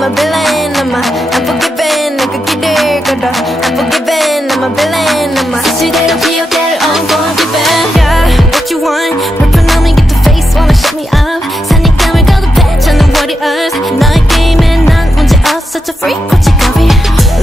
I'm a villain I'm a unforgiven 내가 길을 걸어 unforgiven I'm a villain I'm a 사실대로 기억대로 unforgiven Yeah what you want 불편함이 get the face wanna shut me up 사냥감을 거듭해 저는 warriors 너의 게임에 난 문제 없어 such a freak what you copy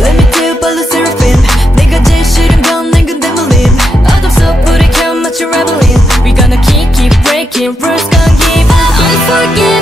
Let me do 발로 seraphim 내가 제일 싫은 건 낡은 데몰림 어둠 속 불을 켜 맞춰 rebelling We gonna keep keep breaking rules gonna give Unforgiven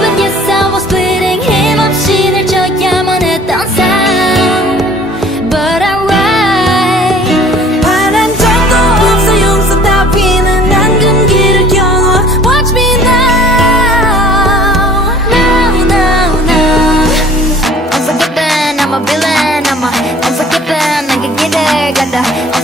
I got the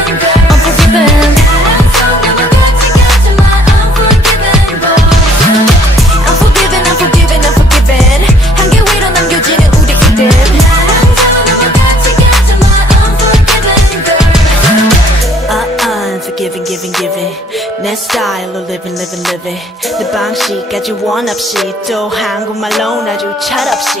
내 스타일로 living, living, living 내 방식까지 원 없이 또 한국말로 아주 철없이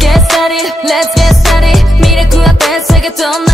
Get started, let's get started 미래구 앞에 새겼던 나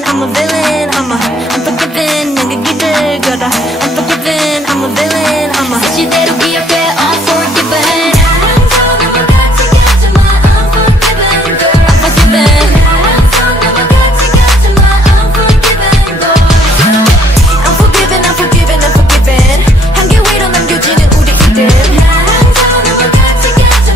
I'm a villain, I'm a unforgiving, nigga, get the girl, I'm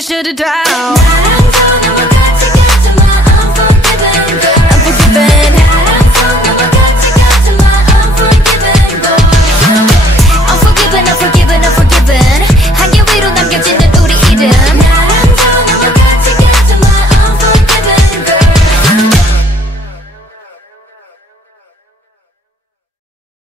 shut it down